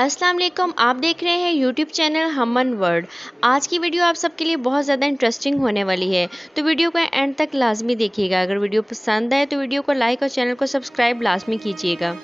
अस्सलाम वालेकुम आप देख रहे हैं यूट्यूब चैनल हमन वर्ल्ड। आज की वीडियो आप सबके लिए बहुत ज़्यादा इंटरेस्टिंग होने वाली है। तो वीडियो को एंड तक लाजमी देखिएगा। अगर वीडियो पसंद आए तो वीडियो को लाइक और चैनल को सब्सक्राइब लाजमी कीजिएगा।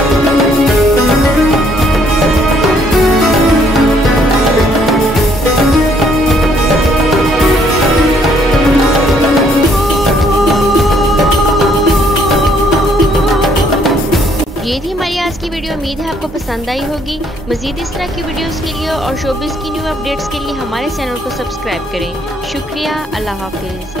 ये थी। हमारी आज की वीडियो उम्मीद है आपको पसंद आई होगी। मजीद इस तरह की वीडियोस के लिए और शोबिस की न्यू अपडेट्स के लिए हमारे चैनल को सब्सक्राइब करें। शुक्रिया। अल्लाह हाफिज़।